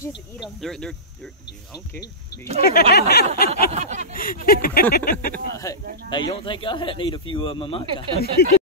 choose to eat them. They're, they're, they're, I don't care. hey, you don't think I hadn't eat a few of them in my time?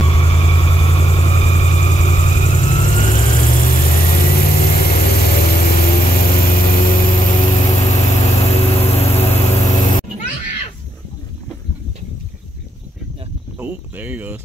Oh, there he goes.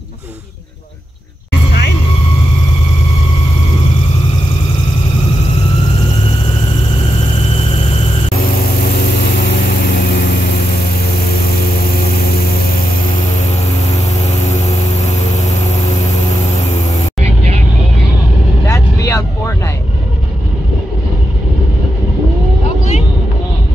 That's me on Fortnite.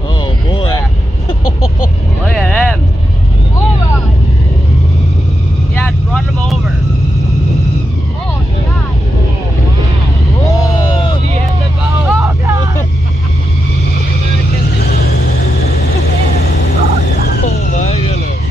Oh boy. Look at him. Yeah, run him over. Oh, he hit the ball. Oh, God. Oh my goodness.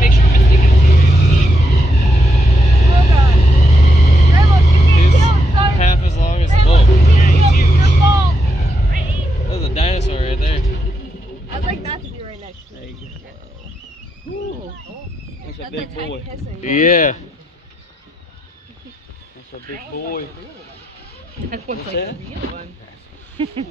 Make sure Misty can see He's half as long as oh, there's a dinosaur right there. I'd like that to be right next to There me. you go. That's a big boy. hissing. Yeah. That's a big boy. That looks like that? a real one.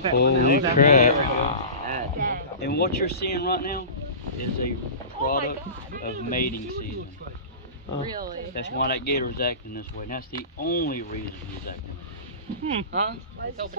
Holy crap. And what you're seeing right now is a product of mating season. Oh. Really? That's why that gator is acting this way. And that's the only reason he's acting this way. Huh?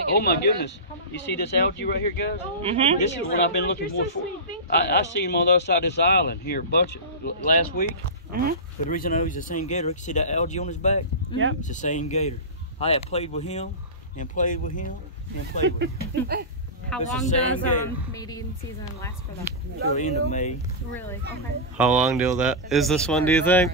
Oh my goodness. You see this algae right here, guys? Mhm. This is what I've been looking for. for I, I seen him on the other side of this island here a bunch of, last week. Mhm. But the reason I know he's the same gator, you see that algae on his back? Yep. It's the same gator. I had played with him and played with him and played with him. How It's long does um, mating season last for them? Till the end of May. Really? Okay. How long till that is this one? Do you think?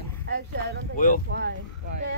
Actually, I don't think Well, that's why.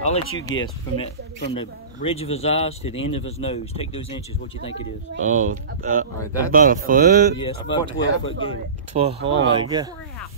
I'll let you guess from the from the bridge of his eyes to the end of his nose. Take those inches. What you think it is? Oh, uh, Alright, that's about a foot. Yes, A about a and a half? twelve foot gator. Twelve. Oh my god. Crap.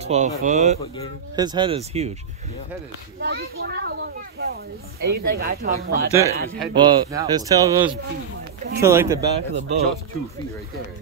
Twelve About a foot. foot. His head is huge. Yeah. His head is huge. No, I just wonder how long his tail is. And you think I talk about Dude, that? head well, his tail goes to like the back of the boat. Just two feet right there.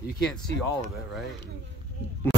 You can't see all of it, right?